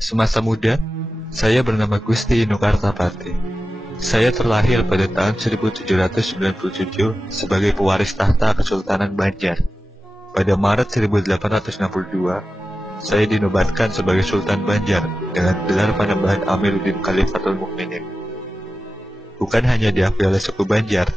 Semasa muda, saya bernama Gusti Inukartapati. Saya terlahir pada tahun 1797 sebagai pewaris tahta Kesultanan Banjar. Pada Maret 1862, saya dinobatkan sebagai Sultan Banjar dengan gelar Panembahan Amiruddin Khalifatul Mukminin. Bukan hanya diakui oleh suku Banjar,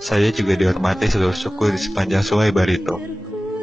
saya juga dihormati seluruh suku di sepanjang Sungai Barito.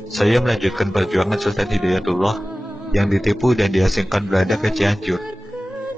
Saya melanjutkan perjuangan Sultan Hidayatullah yang ditipu dan diasingkan Belanda ke Cianjur.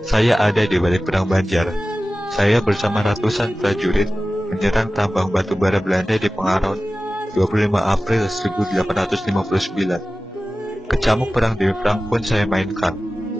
Saya ada di balik perang Banjar. Saya bersama ratusan prajurit menyerang tambang batu bara Belanda di Pengaron 25 April 1859. Kecamuk perang di perang pun saya mainkan.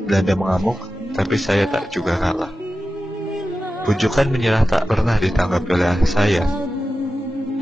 Belanda mengamuk, tapi saya tak juga kalah. Pujukan menyerah tak pernah ditanggapi oleh saya.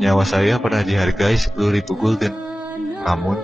Nyawa saya pernah dihargai 10.000 gulden. Namun,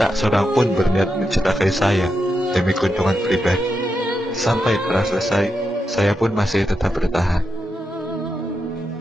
tak seorang pun berniat mencelakai saya demi keuntungan pribadi. Sampai perang selesai, saya pun masih tetap bertahan.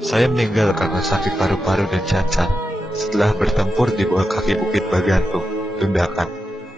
Saya meninggal karena sakit paru-paru dan cacat setelah bertempur di bawah kaki Bukit Bagantung, Tundakan,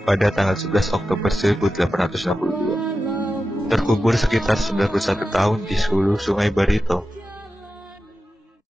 pada tanggal 11 Oktober 1862. Terkubur sekitar 91 tahun di hulu Sungai Barito,